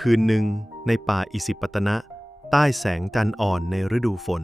คืนหนึ่งในป่าอิสิปตนะ ใต้แสงจันทร์อ่อนในฤดูฝน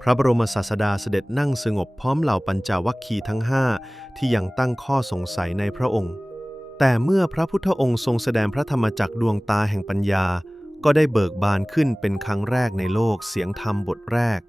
พระบรมศาสดาเสด็จนั่งสงบพร้อมเหล่าปัญจวัคคีย์ทั้งห้าที่ยังตั้งข้อสงสัยในพระองค์ แต่เมื่อพระพุทธองค์ทรงแสดงพระธรรมจักรดวงตาแห่งปัญญา ก็ได้เบิกบานขึ้นเป็นครั้งแรกในโลกเสียงธรรมบทแรก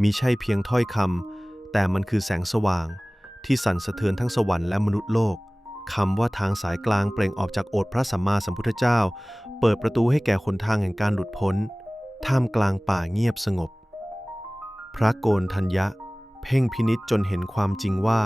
มิใช่เพียงถ้อยคำแต่มันคือแสงสว่าง ที่สั่นสะเทือนทั้งสวรรค์และมนุษย์โลก คำว่าทางสายกลางเปล่งออกจากโอษพระสัมมาสัมพุทธเจ้า เปิดประตูให้แก่คนทางแห่งการหลุดพ้น ท่ามกลางป่าเงียบสงบ พระโกนทัญญะ เพ่งพินิษจนเห็นความจริงว่า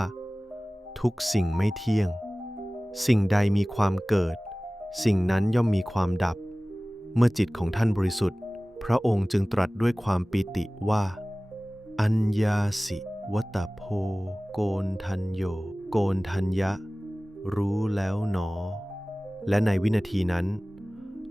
ทุกสิ่งไม่เที่ยง สิ่งใดมีความเกิด สิ่งนั้นย่อมมีความดับ เมื่อจิตของท่านบริสุทธิ์ พระองค์จึงตรัสด้วยความปีติว่า อัญญาสิวตโพ โกนทัญโย โกนทัญญะ รู้แล้วหนอ และในวินาทีนั้น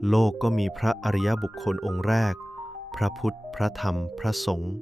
โลกก็มีพระอริยบุคคลองค์แรก พระพุทธ พระธรรม พระสงฆ์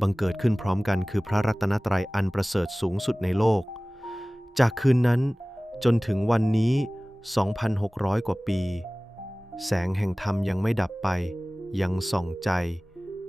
บังเกิดขึ้นพร้อมกันคือพระรัตนตรัยอันประเสริฐสูงสุดในโลก จากคืนนั้นจนถึงวันนี้ 2,600 กว่าปี แสงแห่งธรรมยังไม่ดับไปยังส่องใจ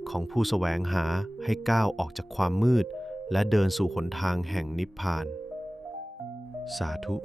ของผู้แสวงหาให้ก้าวออกจากความมืด และเดินสู่หนทางแห่งนิพพาน สาธุ